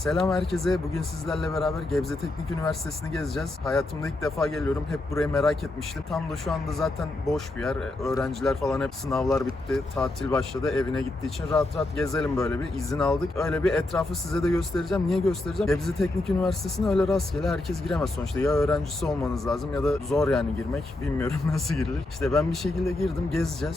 Selam herkese. Bugün sizlerle beraber Gebze Teknik Üniversitesi'ni gezeceğiz. Hayatımda ilk defa geliyorum. Hep burayı merak etmiştim. Tam da şu anda zaten boş bir yer. Öğrenciler falan hep sınavlar bitti. Tatil başladı. Evine gittiği için rahat rahat gezelim böyle bir. izin aldık. Öyle bir etrafı size de göstereceğim. Niye göstereceğim? Gebze Teknik Üniversitesi'ne öyle rastgele herkes giremez sonuçta. Ya öğrencisi olmanız lazım ya da zor yani girmek. Bilmiyorum nasıl girilir. İşte ben bir şekilde girdim. Gezeceğiz.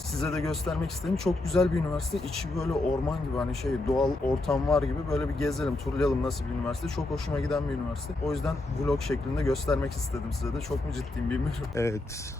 Size de göstermek istedim. Çok güzel bir üniversite. İçi böyle orman gibi hani şey doğal ortam var gibi böyle bir gezelim, turlayalım nasıl bir üniversite. Çok hoşuma giden bir üniversite. O yüzden vlog şeklinde göstermek istedim size de. Çok mu ciddiyim bilmiyorum. Evet.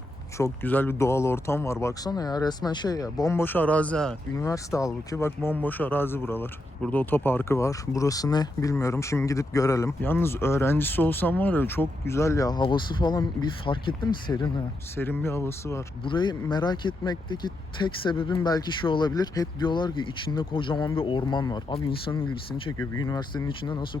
Çok güzel bir doğal ortam var baksana ya resmen şey ya bomboş arazi ha. Üniversite halbuki bak bomboş arazi buralar. Burada otoparkı var. Burası ne bilmiyorum şimdi gidip görelim. Yalnız öğrencisi olsam var ya çok güzel ya havası falan bir fark ettin mi serin ha. Serin bir havası var. Burayı merak etmekteki tek sebebim belki şu olabilir. Hep diyorlar ki içinde kocaman bir orman var. Abi insanın ilgisini çekiyor. Bir üniversitenin içinde nasıl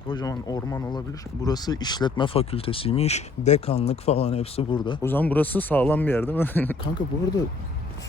kocaman orman olabilir? Burası işletme fakültesiymiş. Dekanlık falan hepsi burada. O zaman burası sağlam bir yer değil mi? Kanka bu arada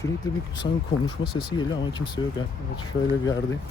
sürekli bir sanki konuşma sesi geliyor ama kimse yok ya. Evet şöyle bir yerdeyim.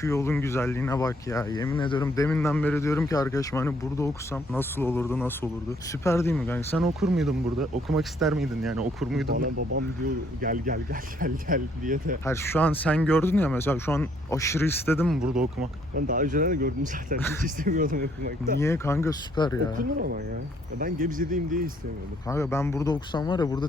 Şu yolun güzelliğine bak ya. Yemin ediyorum deminden beri diyorum ki arkadaşım hani burada okusam nasıl olurdu nasıl olurdu. Süper değil mi kanka? Sen okur muydun burada? Okumak ister miydin yani? Okur muydun? Bana babam diyor gel gel gel gel gel diye de. Her şu an sen gördün ya mesela şu an aşırı istedim burada okumak? Ben daha önceden de gördüm zaten. Hiç istemiyordum okumakta. Niye kanka süper ya. Okunur ama ya. ya. Ben Gebze'deyim diye istemiyordum. Kanka ben burada okusam var ya burada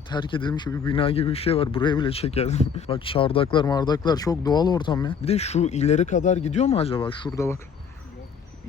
terk edilmiş bir bina gibi bir şey var. Buraya bile çekerdim. bak çardaklar mardaklar çok doğal ortam ya. Bir de şu ileri kadar gidiyor mu acaba? Şurada bak.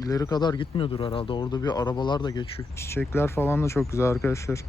İleri kadar gitmiyordur herhalde. Orada bir arabalar da geçiyor. Çiçekler falan da çok güzel arkadaşlar.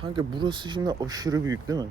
Kanka burası şimdi aşırı büyük değil mi?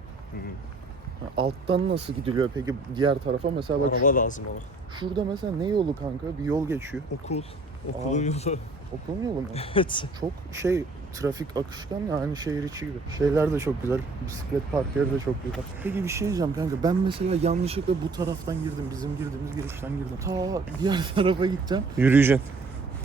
Ha, Alttan nasıl gidiliyor peki diğer tarafa? Mesela bak şu- Araba lazım ama. şurada mesela ne yolu kanka? Bir yol geçiyor. Okul. Okulun yolu. Okulun yolu mu? evet. Çok şey trafik akışkan ya aynı şehir içi gibi. Şeyler de çok güzel. Bisiklet park yeri de çok güzel. Peki bir şey diyeceğim kanka. Ben mesela yanlışlıkla bu taraftan girdim. Bizim girdiğimiz girişten girdim. Ta diğer tarafa gideceğim. Yürüyeceksin.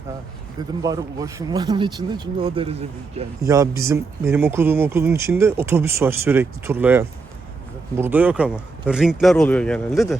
Ha, dedim bari ulaşım var mı içinde çünkü o derece büyük yani. Ya bizim benim okuduğum okulun içinde otobüs var sürekli turlayan. Burada yok ama. Ringler oluyor genelde de.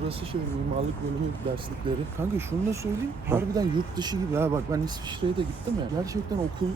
Burası şey mimarlık bölümü derslikleri. Kanka şunu da söyleyeyim. Harbiden yurt dışı gibi ha bak ben İsviçre'ye de gittim ya. Gerçekten okul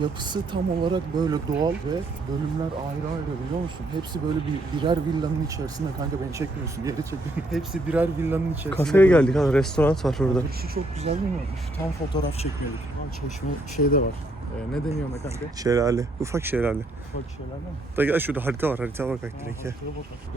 yapısı tam olarak böyle doğal ve bölümler ayrı ayrı biliyor musun? Hepsi böyle bir birer villanın içerisinde kanka beni çekmiyorsun geri çekiyorsun. Hepsi birer villanın içerisinde. Kafeye geldik ha restoran var orada. Şu çok güzel değil mi? Şu tam fotoğraf çekmiyorduk. Lan çeşme şey de var. Ee, ne deniyor ona kanka? Şelale. Ufak şelale. Ufak şeyler mi? Da gel şurada harita var harita bak bak direkt ya.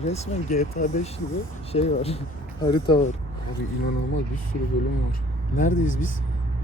Resmen GTA 5 gibi şey var. Harita var. Abi inanılmaz bir sürü bölüm var. Neredeyiz biz?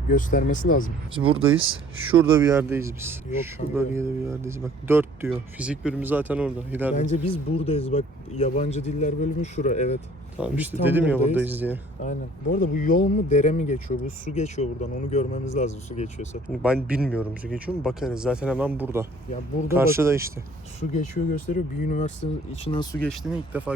Göstermesi lazım. Biz buradayız. Şurada bir yerdeyiz biz. Yok Şu bölgede bir yerdeyiz. Bak 4 diyor. Fizik bölümü zaten orada. İleride. Bence biz buradayız bak. Yabancı diller bölümü şura evet. Tamam işte dedim ya buradayız. diye. Aynen. Bu arada bu yol mu dere mi geçiyor? Bu su geçiyor buradan. Onu görmemiz lazım su geçiyorsa. Ben bilmiyorum su geçiyor mu bakarız. Zaten hemen burada. Ya burada bak Karşıda işte. su geçiyor gösteriyor. Bir üniversitenin içinden su geçtiğini ilk defa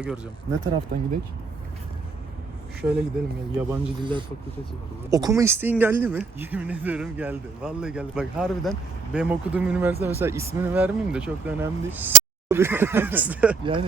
göreceğim. Ne taraftan gidelim? Şöyle gidelim ya. Yabancı Diller Fakültesi. Okuma isteğin geldi mi? Yemin ederim geldi. Vallahi geldi. Bak harbiden benim okuduğum üniversite mesela ismini vermeyeyim de çok da önemli değil. Yani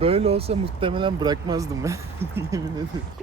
böyle olsa muhtemelen bırakmazdım ben.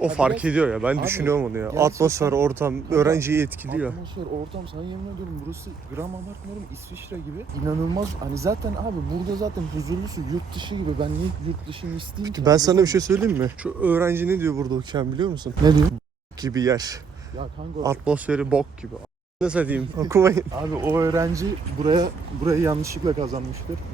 O fark ediyor ya. Ben Abi, düşünüyorum onu ya. gerçekten- Atmosfer, ortam öğrenciyi etkiliyor. Atmosfer, ortam sana yemin ediyorum burası gram abartmıyorum İsviçre gibi. İnanılmaz hani zaten abi burada zaten huzurlusu yurt dışı gibi. Ben niye yurt dışını isteyeyim ki? Ben sana bir şey söyleyeyim mi? Şu öğrenci ne diyor burada okuyan biliyor musun? Ne diyor? Gibi yer. Ya kanka Atmosferi bok gibi. Nasıl diyeyim? Okumayın. Abi o öğrenci buraya burayı yanlışlıkla kazanmıştır.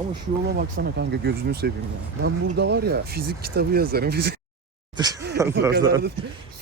Ama şu yola baksana kanka gözünü seveyim ya. Ben burada var ya fizik kitabı yazarım. Fizik o kadar da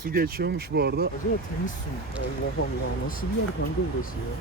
su geçiyormuş bu arada. Acaba temiz su mu? Allah Allah nasıl bir yer kanka burası ya?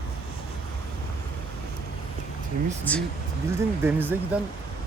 Temiz bil- bildiğin denize giden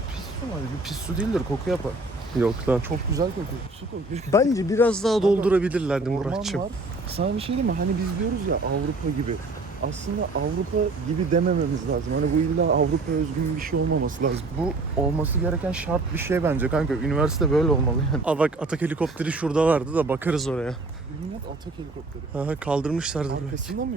pis su mu? Bir pis su değildir koku yapar. Yok lan. Çok güzel kokuyor. Su kokuyor. Bence biraz daha doldurabilirlerdi Orman Muratçım. var. Sana bir şey diyeyim mi? Hani biz diyoruz ya Avrupa gibi. Aslında Avrupa gibi demememiz lazım. Hani bu illa Avrupa özgün bir şey olmaması lazım. Bu olması gereken şart bir şey bence kanka. Üniversite böyle olmalı yani. Aa bak atak helikopteri şurada vardı da bakarız oraya. Millet atak helikopteri. Aha kaldırmışlardı. Arkasında mı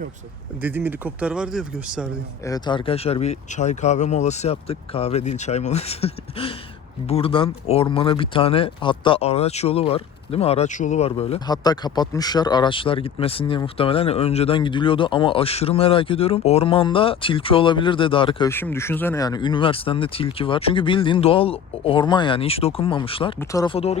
yoksa? Dediğim helikopter vardı ya gösterdiğim. Evet arkadaşlar bir çay kahve molası yaptık. Kahve değil çay molası. Buradan ormana bir tane hatta araç yolu var. Değil mi? Araç yolu var böyle. Hatta kapatmışlar araçlar gitmesin diye muhtemelen. Yani önceden gidiliyordu ama aşırı merak ediyorum. Ormanda tilki olabilir dedi arkadaşım. Düşünsene yani üniversitende tilki var. Çünkü bildiğin doğal orman yani hiç dokunmamışlar. Bu tarafa doğru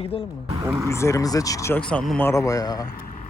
gidelim mi? Oğlum üzerimize çıkacak sandım araba ya.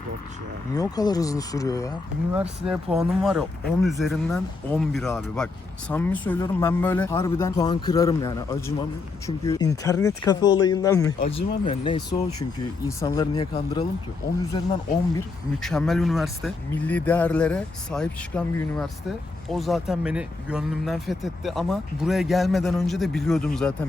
Yok ya. Niye o kadar hızlı sürüyor ya? Üniversiteye puanım var ya 10 üzerinden 11 abi. Bak samimi söylüyorum ben böyle harbiden puan kırarım yani acımam. Çünkü İnternet kafe olayından mı? acımam ya neyse o çünkü insanları niye kandıralım ki? 10 üzerinden 11 mükemmel üniversite. Milli değerlere sahip çıkan bir üniversite. O zaten beni gönlümden fethetti ama buraya gelmeden önce de biliyordum zaten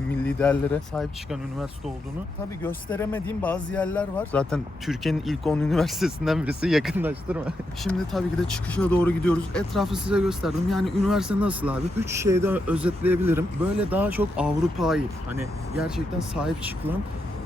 milli değerlere sahip çıkan üniversite olduğunu. Tabii gösteremediğim bazı yerler var. Zaten Türkiye'nin ilk 10 üniversitesinden birisi yakınlaştırma. Şimdi tabii ki de çıkışa doğru gidiyoruz. Etrafı size gösterdim. Yani üniversite nasıl abi? 3 şeyde özetleyebilirim. Böyle daha çok Avrupa'yı hani gerçekten sahip çıkılan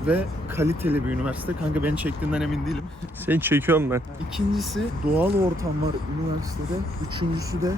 ve kaliteli bir üniversite. Kanka beni çektiğinden emin değilim. Seni çekiyorum ben. İkincisi doğal ortam var üniversitede. Üçüncüsü de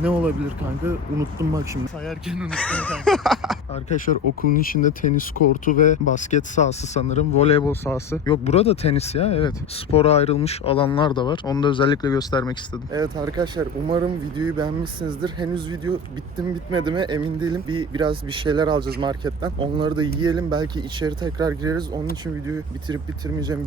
ne olabilir kanka? Unuttum bak şimdi. Sayarken unuttum kanka. Arkadaşlar okulun içinde tenis kortu ve basket sahası sanırım. Voleybol sahası. Yok burada tenis ya evet. Spora ayrılmış alanlar da var. Onu da özellikle göstermek istedim. Evet arkadaşlar umarım videoyu beğenmişsinizdir. Henüz video bitti mi bitmedi mi emin değilim. Bir biraz bir şeyler alacağız marketten. Onları da yiyelim. Belki içeri tekrar gireriz. Onun için videoyu bitirip bitirmeyeceğim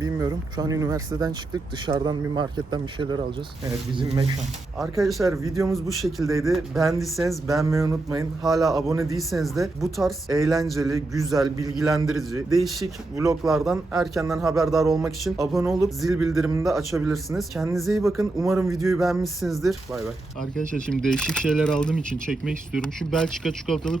bilmiyorum. Şu an üniversiteden çıktık. Dışarıdan bir marketten bir şeyler alacağız. Evet bizim mekan. Arkadaşlar videomuz bu şekildeydi. Beğendiyseniz beğenmeyi unutmayın. Hala abone değilseniz de bu tarz eğlenceli, güzel, bilgilendirici, değişik vloglardan erkenden haberdar olmak için abone olup zil bildirimini de açabilirsiniz. Kendinize iyi bakın. Umarım videoyu beğenmişsinizdir. Bay bay. Arkadaşlar şimdi değişik şeyler aldığım için çekmek istiyorum. Şu Belçika çikolatalı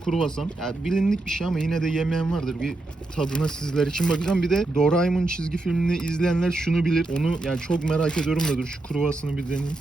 kruvasan. Yani bilindik bir şey ama yine de yemeyen vardır. Bir tadına sizler için bakacağım. Bir de Doraemon çizgi filmini izleyenler şunu bilir. Onu yani çok merak ediyorum da dur şu kruvasanı bir deneyeyim.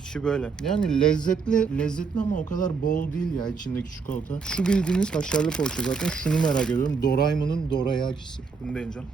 İçi böyle. Yani lezzetli, lezzetli ama o kadar bol değil ya içindeki çikolata. Şu bildiğiniz kaşarlı poğaça zaten. Şunu merak ediyorum. Doraemon'un dorayakisi. Bunu deneyeceğim.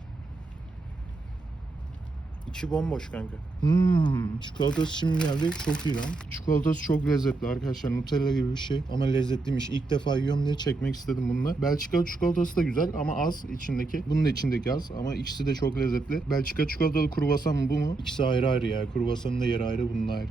İçi bomboş kanka. Hmm, çikolatası şimdi geldi. Çok iyi lan. Çikolatası çok lezzetli arkadaşlar. Nutella gibi bir şey. Ama lezzetliymiş. İlk defa yiyorum diye çekmek istedim bununla. Belçika çikolatası da güzel ama az içindeki. Bunun da içindeki az ama ikisi de çok lezzetli. Belçika çikolatalı kruvasan mı bu mu? İkisi ayrı ayrı ya. Kruvasanın da yeri ayrı, bunun da ayrı.